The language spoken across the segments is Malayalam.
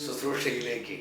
ശുശ്രൂഷയിലേക്ക്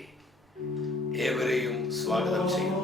ഏവരെയും സ്വാഗതം ചെയ്യുന്നു.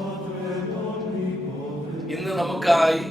ഇന്ന് നമുക്കായി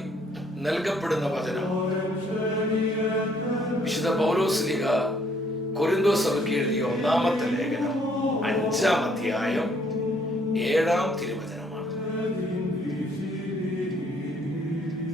നൽകപ്പെടുന്ന വചനം വിശുദ്ധ പൗലോസ്ലിഹ കൊരിന്തോ സഭയ്ക്ക് എഴുതിയ ഒന്നാമത്തെ ലേഖനം അഞ്ചാം അധ്യായം ഏഴാം തിരുവചനമാണ്.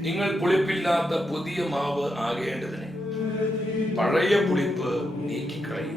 നിങ്ങൾ പുളിപ്പില്ലാത്ത പുതിയ മാവ് ആകേണ്ടതിന് പഴയ പുളിപ്പ് നീക്കിക്കളയും.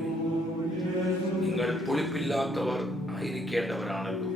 നിങ്ങൾ പുളിപ്പില്ലാത്തവർ ആയിരിക്കേണ്ടവരാണല്ലോ.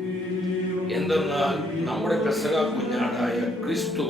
എന്തെന്നാൽ നമ്മുടെ പെസക കുഞ്ഞാടായ ക്രിസ്തു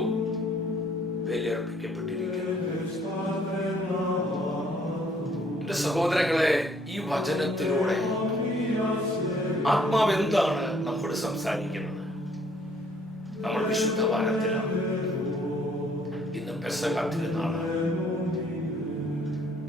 ബലിയർപ്പിക്കപ്പെട്ടിരിക്കുന്നു. സഹോദരങ്ങളെ ഈ വചനത്തിലൂടെ ആത്മാവ് എന്താണ് നമ്മോട് സംസാരിക്കുന്നത്? നമ്മൾ വിശുദ്ധ വാരത്തിലാണ്. ഇന്ന് പെസക തിരുനാളാണ്.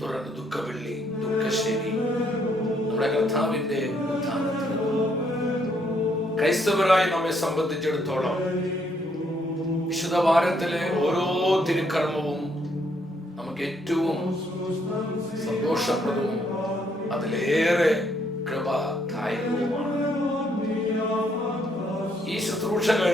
തുടർന്ന് ദുഃഖവെള്ളി ദുഃഖശേരി നമ്മുടെ കർത്താവിന്റെ ക്രൈസ്തവരായി നമ്മെ സംബന്ധിച്ചിടത്തോളം വിശുദ്ധ വാരത്തിലെ ഓരോ തിരുക്കർമ്മവും നമുക്ക് ഏറ്റവും സന്തോഷപ്രദവും അതിലേറെ ഈ ശുശ്രൂഷകൾ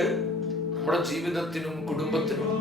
നമ്മുടെ ജീവിതത്തിനും കുടുംബത്തിനും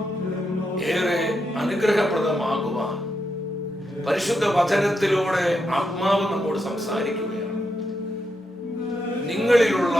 ഏറെ അനുഗ്രഹപ്രദമാകുവാൻ പരിശുദ്ധ വചനത്തിലൂടെ ആത്മാവ് നമ്മോട് സംസാരിക്കുകയാണ്. നിങ്ങളിലുള്ള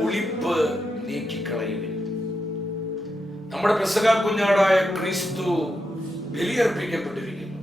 പുളിപ്പ് നീക്കിക്കളയുവിൻ. നമ്മുടെ പ്രസക കുഞ്ഞാടായ ക്രിസ്തു ബലിയർപ്പിക്കപ്പെട്ടിരിക്കുന്നു.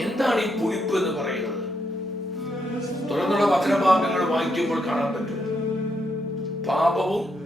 എന്താണ് ഈ പുളിപ്പ് എന്ന് പറയുന്നത്? തുടർന്നുള്ള വചനഭാഗങ്ങൾ വായിക്കുമ്പോൾ കാണാൻ പറ്റും. പാപവും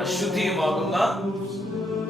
അശുദ്ധിയുമാകുന്ന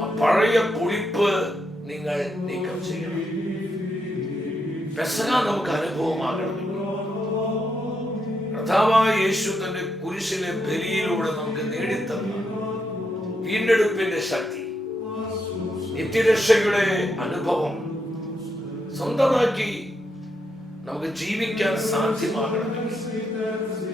ആ പഴയ പുളിപ്പ് നിങ്ങൾ നീക്കം ചെയ്യണം. പെസക നമുക്ക് അനുഭവമാകണം. കർത്താവായ യേശു തന്റെ കുരിശിലെ ബലിയിലൂടെ നമുക്ക് നേടിത്തന്ന വീണ്ടെടുപ്പിന്റെ ശക്തി നിത്യരക്ഷയുടെ അനുഭവം സ്വന്തമാക്കി നമുക്ക് ജീവിക്കാൻ സാധ്യമാകണമെങ്കിൽ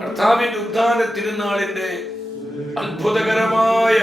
കർത്താവിന്റെ ഉദ്ധാന തിരുനാളിന്റെ അത്ഭുതകരമായ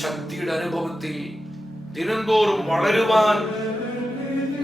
ശക്തിയുടെ അനുഭവത്തിൽ ദിനംതോറും വളരുവാൻ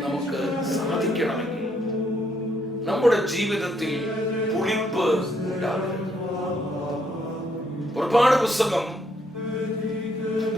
നമുക്ക് സാധിക്കണമെങ്കിൽ നമ്മുടെ ജീവിതത്തിൽ പുളിപ്പ് ഉണ്ടാകരുത്. പുസ്തകം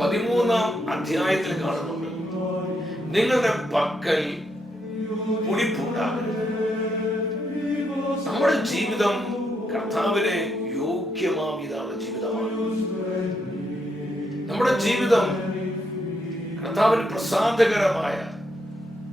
പതിമൂന്നാം അധ്യായത്തിൽ കാണുന്നുണ്ട്. നിങ്ങളുടെ പക്കൽ പുളിപ്പുണ്ടാകരുത് നമ്മുടെ ജീവിതം കർത്താവിനെ യോഗ്യമാവിതാണ് ജീവിതമാണ്. നമ്മുടെ ജീവിതം കർത്താവിന് പ്രസാദകരമായ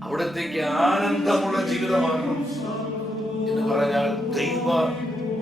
അവിടത്തേക്ക് ആനന്ദമുള്ള ജീവിതമാകണം എന്ന് പറഞ്ഞാൽ ദൈവ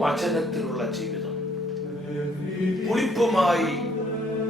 വചനത്തിലുള്ള ജീവിതം. പുളിപ്പുമായി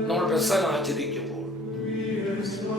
നമ്മൾ പ്രസംഗ ആചരിക്കുമ്പോൾ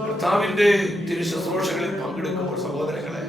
കർത്താവിന്റെ തിരുശുശ്രൂഷകളിൽ പങ്കെടുക്കുമ്പോൾ സഹോദരങ്ങളെ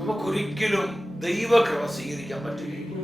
നമുക്കൊരിക്കലും ദൈവക്രമ സ്വീകരിക്കാൻ പറ്റുകയില്ല.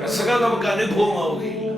പ്രസംഗം നമുക്ക് അനുഭവമാവുകയില്ല.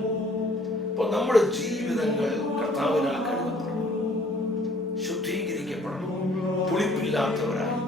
അപ്പൊ നമ്മുടെ ജീവിതങ്ങൾ കർത്താവിനാൽ കഴുകപ്പെടണം ശുദ്ധീകരിക്കപ്പെടണം പുളിപ്പില്ലാത്തവരായി.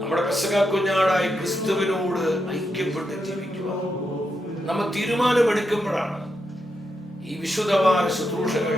നമ്മുടെ പെസക കുഞ്ഞാടായി ക്രിസ്തുവിനോട് ഐക്യപ്പെട്ട് ജീവിക്കുക നമ്മ തീരുമാനമെടുക്കുമ്പോഴാണ് ഈ വിശുദ്ധമായ ശുശ്രൂഷകൾ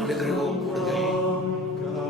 അനുഗ്രഹവും കൂടുതൽ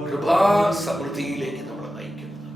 കൃപാസമൃദ്ധിയിലേക്ക് നമ്മളെ നയിക്കുന്നത്.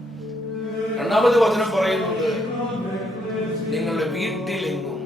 രണ്ടാമത് വചനം പറയുന്നത് നിങ്ങളുടെ വീട്ടിലെങ്ങും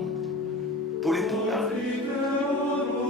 പുളിപ്പുണ്ടാകും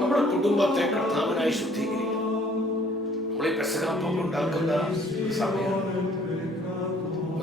നമ്മുടെ കുടുംബത്തെ കർത്താവിനായി ശുദ്ധീകരിക്കണം നമ്മൾ ഈ പെസകാപ്പം ഉണ്ടാക്കുന്ന സമയമാണ്.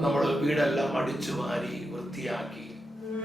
നമ്മൾ വീടെല്ലാം അടിച്ചു വാരി വൃത്തിയാക്കി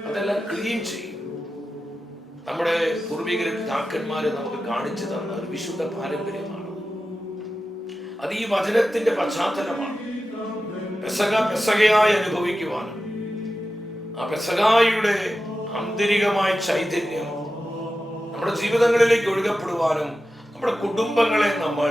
അതെല്ലാം ക്ലീൻ ചെയ്യും. നമ്മുടെ പൂർവികരെ പിതാക്കന്മാരെ നമുക്ക് കാണിച്ചു തന്ന ഒരു വിശുദ്ധ പാരമ്പര്യമാണ്. അത് ഈ വചനത്തിന്റെ പശ്ചാത്തലമാണ്. പെസക പെസകയായി അനുഭവിക്കുവാനും ആ പെസകായുടെ ആന്തരികമായ ചൈതന്യം നമ്മുടെ ജീവിതങ്ങളിലേക്ക് ഒഴുകപ്പെടുവാനും നമ്മുടെ കുടുംബങ്ങളെ നമ്മൾ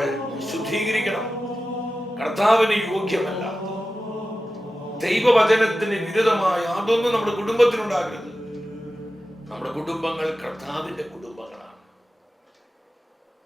ശുദ്ധീകരിക്കണം. കർത്താവിന് യോഗ്യമല്ല. ദൈവവചനത്തിന് വിരുദ്ധമായ അതൊന്നും നമ്മുടെ കുടുംബത്തിനുണ്ടാകരുത്. നമ്മുടെ കുടുംബങ്ങൾ കർത്താവിന്റെ കുടുംബങ്ങളാണ്.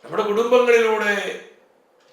നമ്മുടെ കുടുംബങ്ങളിലൂടെ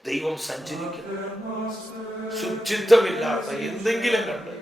ദൈവം സഞ്ചരിക്കുന്നു ശുചിത്വമില്ലാത്ത എന്തെങ്കിലും കണ്ട്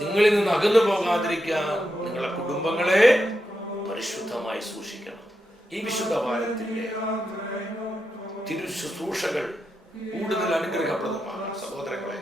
നിങ്ങളിൽ നിന്ന് അകന്നു പോകാതിരിക്കാൻ നിങ്ങളുടെ കുടുംബങ്ങളെ പരിശുദ്ധമായി സൂക്ഷിക്കണം. ഈ വിശുദ്ധ വാരത്തിന്റെ തിരു ശുശ്രൂഷകൾ കൂടുതൽ അനുഗ്രഹപ്രദമാണ്. സഹോദരങ്ങളെ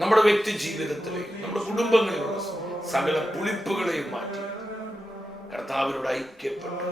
നമ്മുടെ വ്യക്തി ജീവിതത്തിലെ നമ്മുടെ കുടുംബങ്ങളിലുള്ള സകല പുളിപ്പുകളെയും മാറ്റി കർത്താവിനോട് ഐക്യപ്പെട്ട്.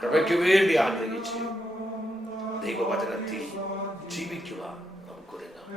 കൃപയ്ക്ക് വേണ്ടി ആഗ്രഹിച്ച് ദൈവവചനത്തിൽ ജീവിക്കുക നമുക്കൊരുങ്ങാം.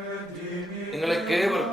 നിങ്ങളെ കേവലം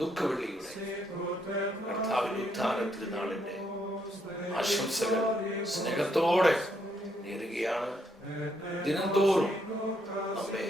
ദുഃഖവെള്ളിയുടെ കർത്താവിന്റെ ഉത്ഥാന തിരുനാളിന്റെ ആശംസകൾ സ്നേഹത്തോടെ നേരുകയാണ്. ദിനംതോറും നമ്മെ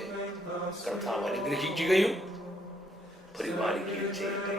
കർത്താവ് അനുഗ്രഹിക്കുകയും പരിപാലിക്കുകയും ചെയ്യട്ടെ.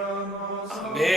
അമ്മേ